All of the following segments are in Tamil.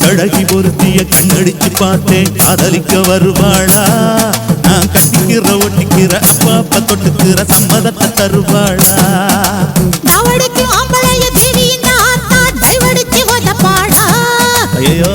கழகி பொருத்திய கண்ணடிச்சு பார்த்தேன். காதலிக்க வருவாளா? நான் கட்டிக்கிற ஒட்டிக்கிற அப்பா தொட்டுக்கிற சம்மதத்தை தருவாளா? ஐயோ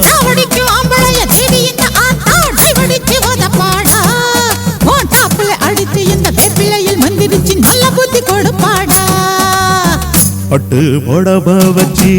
பட்டு புடவ வச்சு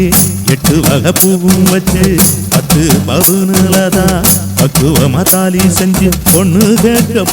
எட்டு வகை பூவும் வச்சு பத்து பவுனுலதான் பக்குவமா தாலி செஞ்சு பொண்ணு கேட்க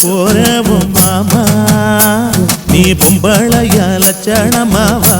உன் மாமா. நீ பொம்பளைய லட்சணமாவா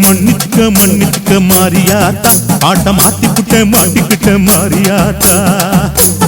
மன்னிச்சுக்க மன்னிச்சுக்க மாறியாத்தா. ஆட்ட மாட்டிக்கிட்ட மாட்டிக்கிட்ட மாறியாத்தா.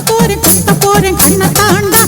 போறேன் போறேன் கண்ண தாண்டா